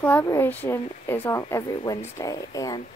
Collaboration is on every Wednesday, and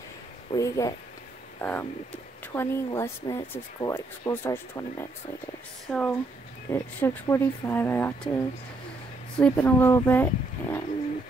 we get um, 20 less minutes of school. Like school starts 20 minutes later. So it's 6:45. I got to sleep in a little bit, and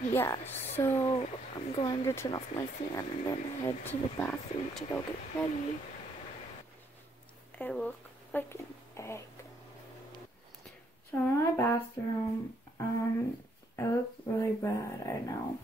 yeah. So I'm going to turn off my fan and then head to the bathroom to go get ready. I look like an egg. So I'm in my bathroom, um, I look really bad. I know.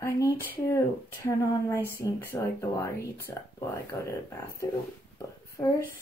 I need to turn on my sink so like the water heats up while I go to the bathroom. But first,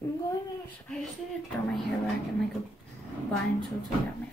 I'm going to, I just need to throw my hair back in like a bun so it's like out my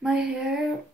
My hair,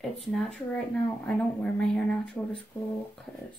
it's natural right now. I don't wear my hair natural to school because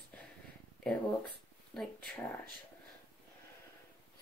it looks like trash.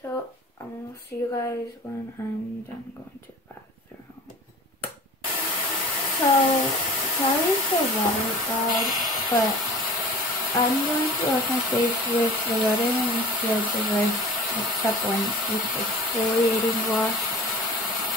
So, I'm to see you guys when I'm done going to the bathroom. So, Sorry for water cloud, but I'm going to wash my face with the Rodan and Field Device Step 1 with exfoliating wash.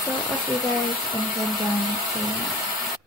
So I'll see you guys when I'm done doing that.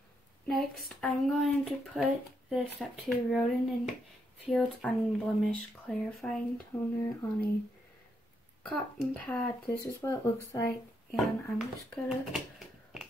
Next, I'm going to put the Step 2 Rodan and Fields Unblemished Clarifying Toner on a cotton pad. This is what it looks like, and I'm just gonna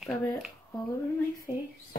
rub it all over my face.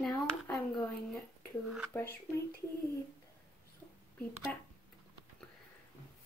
Now I'm going to brush my teeth. So be back.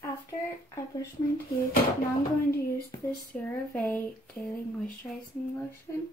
After I brush my teeth, now I'm going to use this CeraVe Daily Moisturizing Lotion.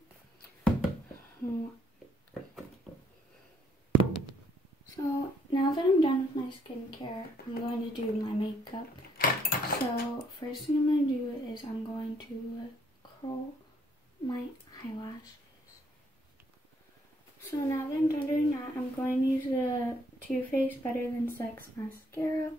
So now that I'm done with my skincare, I'm going to do my makeup. So first thing I'm going to do is I'm going to curl my eyelashes. so now that I'm done doing that, I'm going to use the Too Faced Better Than Sex mascara.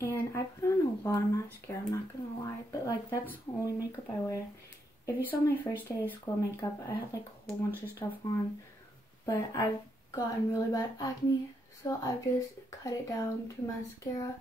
And I put on a lot of mascara, I'm not going to lie. But like, that's the only makeup I wear. If you saw my first day of school makeup, I had like a whole bunch of stuff on. But I've gotten really bad acne, so I've just cut it down to mascara.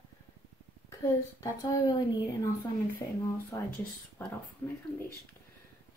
Because that's all I really need. And also I'm in fit and so I just sweat off my foundation.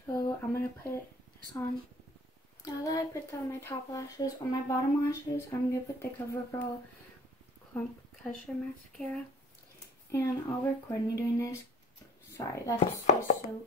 So I'm going to put this on now that I put down my top lashes, on my bottom lashes, I'm going to put the CoverGirl Clump Crusher Mascara. And I'll record me doing this. Sorry, that's just so...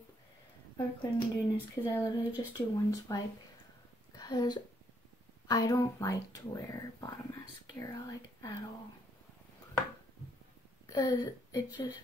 I'll record me doing this because I literally just do one swipe. Because I don't like to wear bottom mascara, like, at all. Because it just...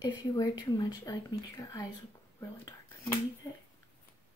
If you wear too much, it, like, makes your eyes look really dark underneath it.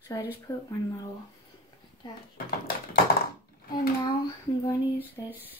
So I just put one little dash. and now I'm going to use this.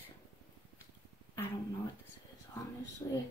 I don't know what this is, honestly.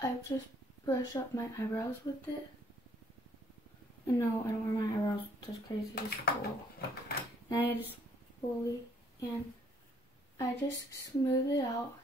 I've just brushed up my eyebrows with it. And no, I don't wear my eyebrows just crazy to school. And I just fully and I just smooth it out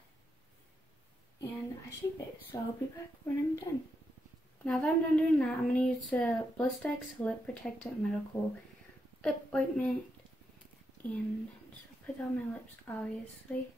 and I shape it. So I'll be back when I'm done. Now that I'm done doing that, I'm going to use the Blistex Lip Protectant Medical lip ointment and just put on my lips obviously.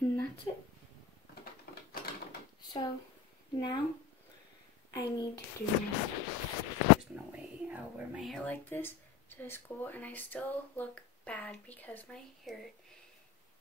And that's it. So now I need to do my hair. There's no way I'll wear my hair like this to school and I still look bad because my hair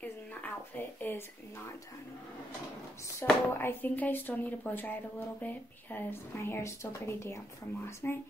is in the outfit is not done. So I think I still need to blow dry it a little bit because my hair is still pretty damp from last night.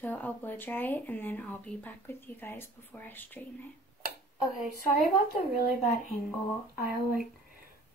So I'll blow dry it and then I'll be back with you guys before I straighten it. Okay, sorry about the really bad angle. I like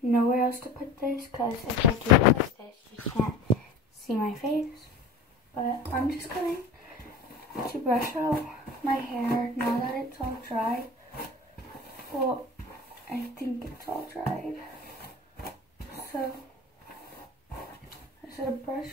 nowhere else to put this because if I do like this, you can't see my face. But I'm just going to brush out my hair now that it's all dry. Well, I think it's all dried. So I set a brush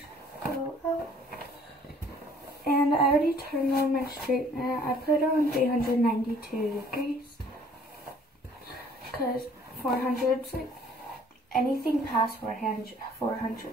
go out. And I already turned on my straightener. I put on 392 degrees. Because 400 is like, anything past 400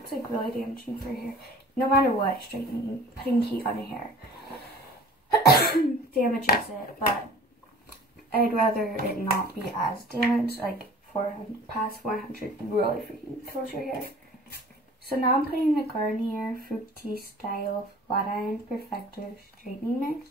is like really damaging for your hair. No matter what, straightening, putting heat on your hair damages it. But I'd rather it not be as damaged. Like, 400, past 400 really freaking throws your hair. So now I'm putting the Garnier Fructis Style Flat Iron Perfector Straightening Mix.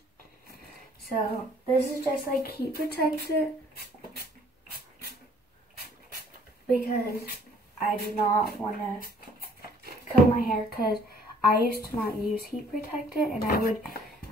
So this is just like heat protectant because I do not want to kill my hair because I used to not use heat protectant and I would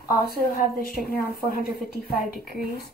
also have the straightener on 455 degrees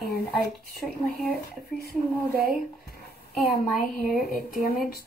and I straighten my hair every single day. And my hair it damaged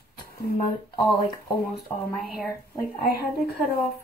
all like almost all my hair. Like I had to cut off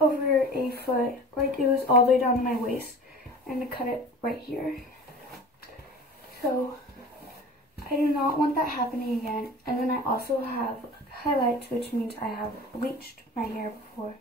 over a foot like it was all the way down to my waist and to cut it right here. So I do not want that happening again. And then I also have highlights which means I have bleached my hair before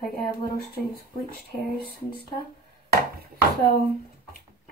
like I have little strings of bleached hairs and stuff so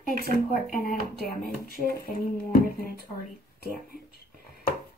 it's important and I don't damage it any more than it's already damaged.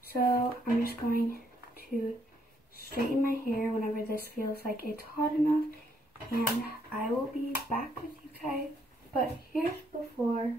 So I'm just going to straighten my hair whenever this feels like it's hot enough and I will be back with you guys. But here's before.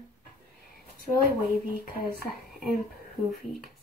It's really wavy because and poofy because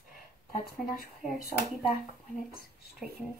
that's my natural hair. So I'll be back when it's straightened.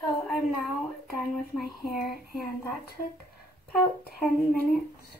So I'm now done with my hair and that took about 10 minutes.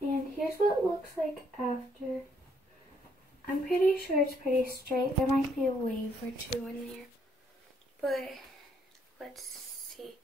And here's what it looks like after. I'm pretty sure it's pretty straight. There might be a wave or two in there. But let's see.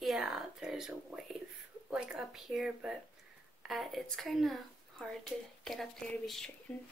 Yeah, there's a wave like up here, but uh, it's kind of hard to get up there to be straightened.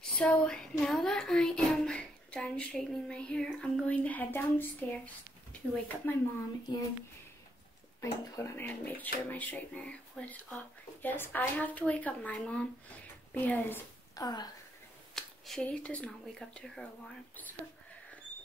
So now that I am done straightening my hair, I'm going to head downstairs to wake up my mom and I hold on, I had to make sure my straightener was off. Yes, I have to wake up my mom because uh, she does not wake up to her alarm. So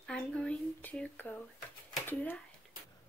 I'm going to go do that.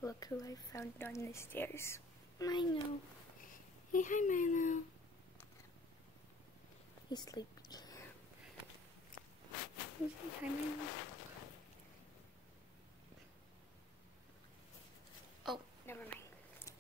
Look who I found on the stairs. Milo. Hey, hi, Milo. He's Say hi, Milo.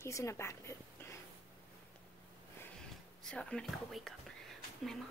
He's in a bad mood. So I'm gonna go wake up my mom.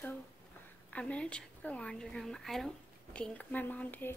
So I'm gonna check the laundry room. I don't think my mom did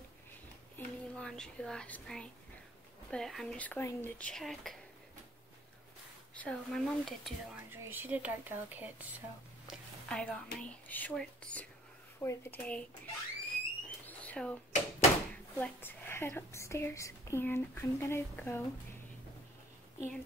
any laundry last night, but I'm just going to check. So my mom did do the laundry. She did dark delicate, so I got my shorts for the day. So let's head upstairs and I'm gonna go and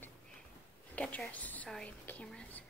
get dressed. Sorry, the camera's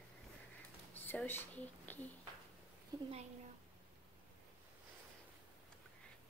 so shaky. I know.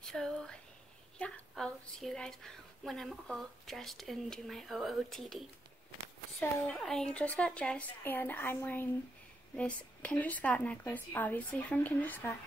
So, yeah, I'll see you guys when I'm all dressed and do my OOTD. So, I just got dressed and I'm wearing this Kendra Scott necklace, obviously from Kendra Scott,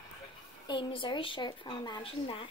a Missouri shirt from Imagine That,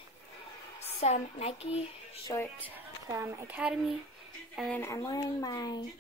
some Nike shorts from Academy, and then I'm wearing my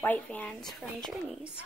white Vans from Journeys.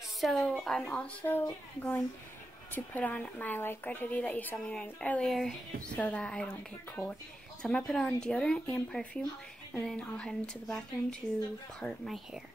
So I'm also going to put on my lifeguard hoodie that you saw me wearing earlier so that I don't get cold. So I'm going to put on deodorant and perfume and then I'll head into the bathroom to part my hair.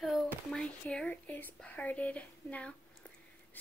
So my hair is parted now.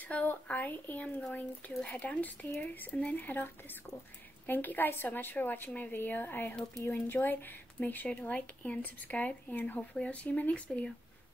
So I am going to head downstairs and then head off to school. Thank you guys so much for watching my video. I hope you enjoyed. Make sure to like and subscribe, and hopefully I'll see you in my next video.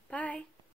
Bye!